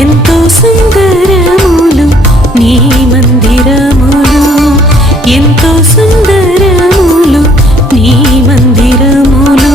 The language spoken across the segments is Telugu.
ఎంతో సుందరములు నీ మందిరములు. ఎంతో సుందరములు నీ మందిరములు.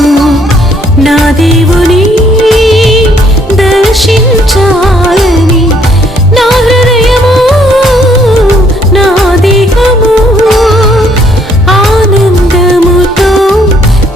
నా దేవుని దర్శించాలని నా హృదయము నా దేహము ఆనందముతో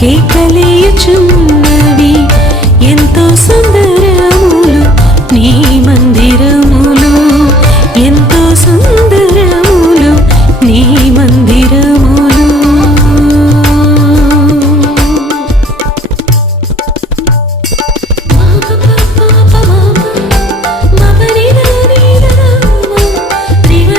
కేకలేయుచుంది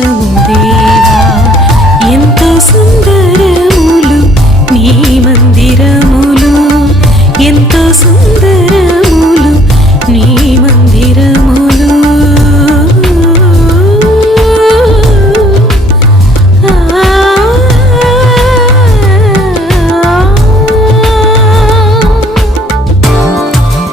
అద్భుతం దేవా ఎంతో సుందరములు నీ మందిరములు ఎంతో సుందర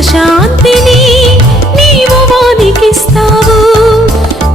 శాంతిని నీవు వానికిస్తావు.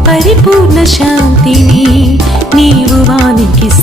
పరిపూర్ణ శాంతిని నీవు వానికిస్తావు.